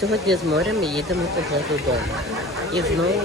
сьогодні з моря ми їдемо вже додому. І знову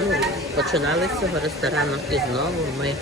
ну, починали з цього ресторану, і знову ми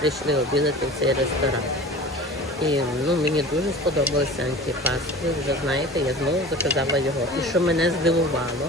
прийшли обідати в цей ресторан. І ну, мені дуже сподобалися антипасти. Вже знаєте, я знову заказала його. І що мене здивувало,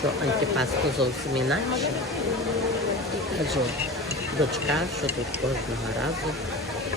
що антипасту зовсім інакше. Кажу, дочка, що тут кожного разу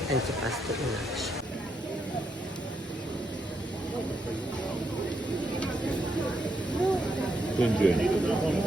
антипасту інакше. congenito.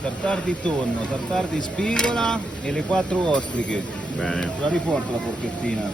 Tartar di tonno, tartar di spigola e le quattro ostriche. Bene. La riporto la forchettina.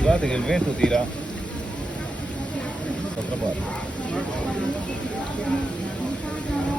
Guardate che il vento tira dall'altra parte.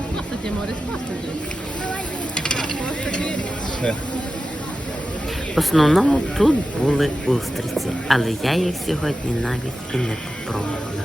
Spostati amore, spostati. Spostati. В основному тут були устриці, але я їх сьогодні навіть і не попробувала.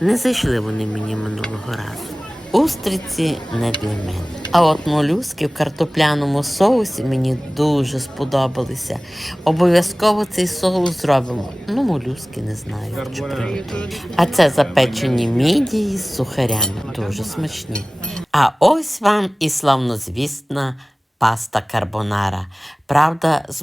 Не зайшли вони мені минулого разу. Устриці не для мене. А от молюски в картопляному соусі мені дуже сподобалися. Обов'язково цей соус зробимо. Ну, молюски не знаю, чи приготую. А це запечені мідії з сухарями. Дуже смачні. А ось вам і славнозвісна паста карбонара, правда, з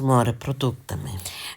морепродуктами.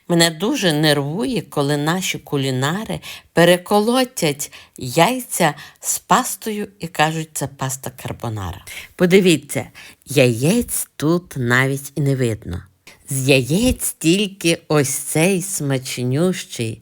Мене дуже нервує, коли наші кулінари переколотять яйця з пастою і кажуть, це паста карбонара. Подивіться, яєць тут навіть і не видно. З яєць тільки ось цей смачнющий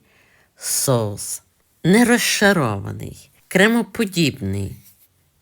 соус. Не розшарований, кремоподібний.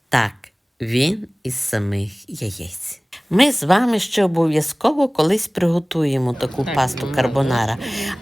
Так, він із самих яєць. Ми з вами ще обов'язково колись приготуємо таку пасту карбонара.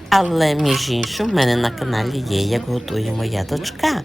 Але між іншим, в мене на каналі є, як готує моя дочка.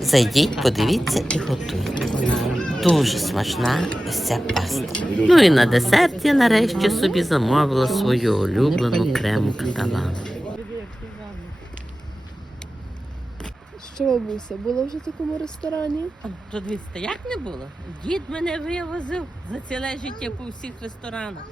Зайдіть, подивіться і готуйте. Дуже смачна ось ця паста. Ну і на десерт я нарешті собі замовила свою улюблену крему каталану. Що, бабуся, було вже в такому ресторані? Подивіться, як не було? Дід мене вивозив за ціле життя по всіх ресторанах.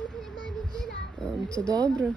Це добре,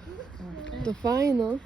то файно.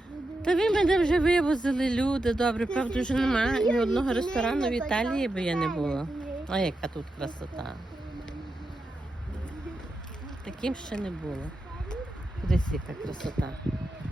Та ви мене вже вивозили люди, добре, правда, вже немає ні одного ресторану в Італії би я не була. А яка тут красота. Таким ще не було. Десь яка красота.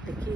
Такі,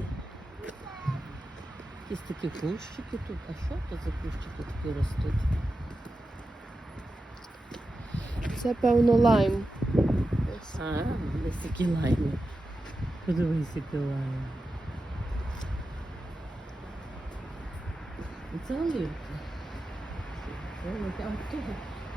якісь такі кущики тут. А що то за кущики такі ростуть? Це певно лайм. А, десь такі лайми. Подивись, які лайми. Це оливки. Оливки.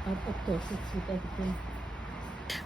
А то, що цвіте таке.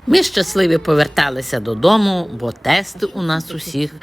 Ми щасливі поверталися додому, бо тести у нас усіх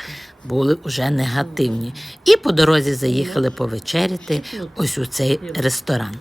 були уже негативні. І по дорозі заїхали повечеряти ось у цей ресторан.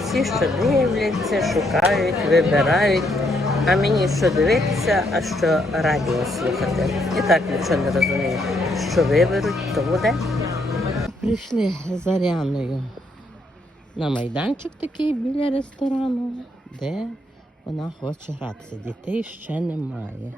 Всі, що дивляться, шукають, вибирають. А мені що дивитися, а що радіо слухати. І так нічого не розумію. Що виберуть, то буде. Прийшли з Аряною на майданчик такий біля ресторану, де вона хоче гратися. Дітей ще немає.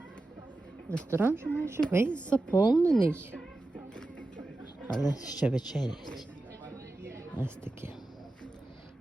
Ресторан вже майже весь заповнений. Але ще вечерять. Ось таке.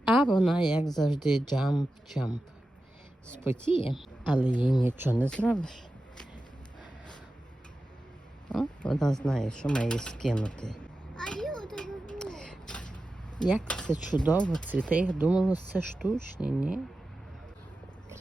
А вона, як завжди, джамп-джамп. Спотіє, але їй нічого не зробиш. О, вона знає, що має скинути. Як це чудово цвіте, я думала, це штучні, ні?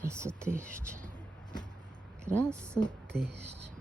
Красотища. Красотища.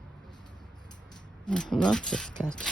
Ну, це скаче.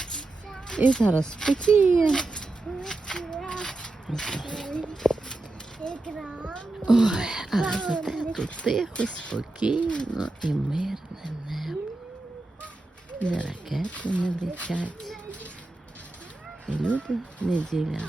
І зараз потіє. Ой, але зате тут тихо, спокійно і мирне небо. Де ракети не летять. І люди неділя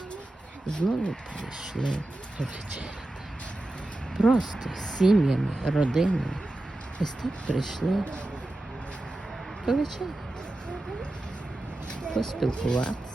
знову прийшли повечеряти. Просто сім'ями, родинами. Ось так прийшли повечеряти. Поспілкуватися.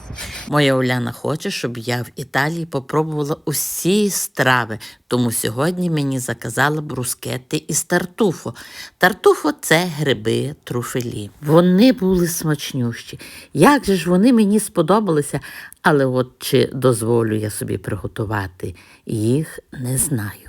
Моя Уляна хоче, щоб я в Італії попробувала усі страви, тому сьогодні мені заказала брускети із тартуфо. Тартуфо це гриби труфелі. Вони були смачнющі. Як же ж вони мені сподобалися, але от чи дозволю я собі приготувати їх, не знаю.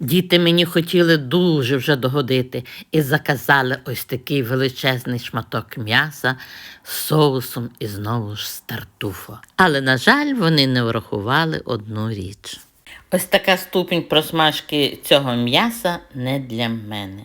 Діти мені хотіли дуже вже догодити і заказали ось такий величезний шматок м'яса з соусом і знову ж з тартуфо. Але, на жаль, вони не врахували одну річ. Ось така ступінь просмажки цього м'яса не для мене.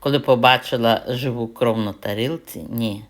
Коли побачила живу кров на тарілці, ні,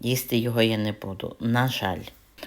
їсти його я не буду, на жаль.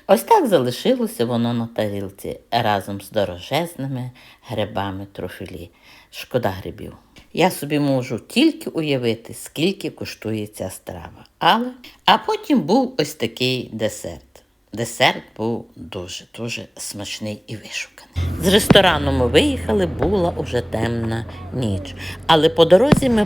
Ось так залишилося воно на тарілці разом з дорожезними грибами трофілі. Шкода грибів. Я собі можу тільки уявити, скільки коштує ця страва. Але а потім був ось такий десерт. Десерт був дуже-дуже смачний і вишуканий. З ресторану ми виїхали, була уже темна ніч. Але по дорозі ми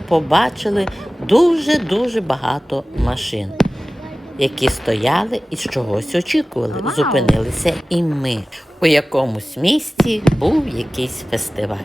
побачили дуже-дуже багато машин які стояли і чогось очікували. Вау! Зупинилися і ми. У якомусь місті був якийсь фестиваль.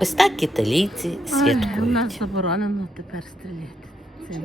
Ось так італійці Ой, У нас заборонено тепер стріляти. Цим.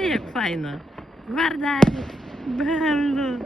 Як файно. Гвардалі. Белло.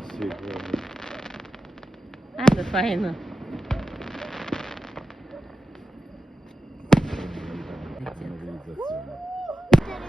sì, quello. Ah, da fajno.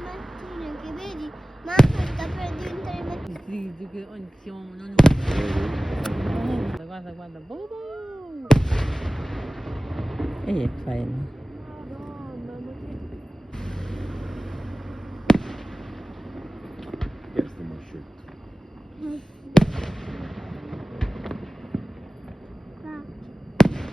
mattine che vedi mamma sta per diventare mattina sì, che ogni siamo non guarda guarda guarda bobo e è fajno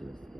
açıyoruz.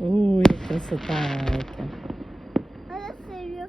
Ui, que sotaque. Olha, seria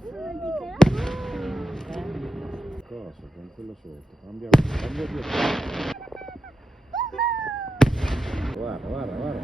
quello sotto. Cambia, cambia più. Guarda, guarda, guarda.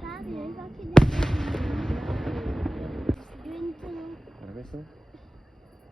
Fabio,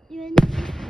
i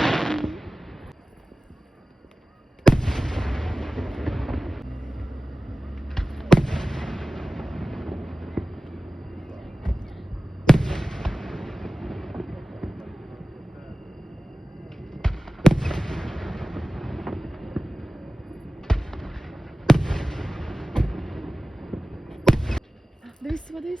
Дивись, дивись.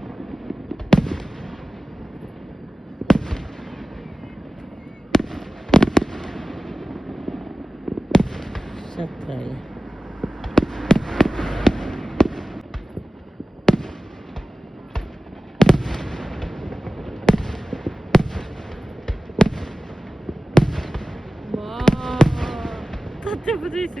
Та ти мене здається.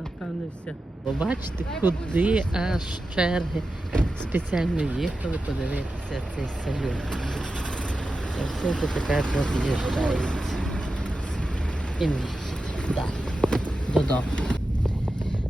Все, певне. Побачите, куди аж черги. Спеціально їхали подивитися цей салют. Це все тут тепер роз'їжджають. І ми далі. Додому.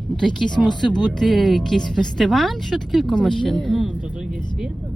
Ну, То якийсь мусить бути якийсь фестиваль, що таке Та машин? Ну, то є світло.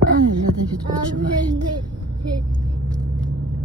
А, люди відпочивають.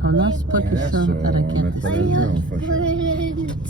А в нас поки що ракети.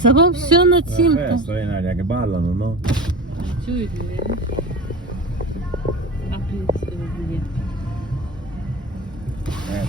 Це вам все на цім. Festa in aria che? Чують. А плюс є. Eh,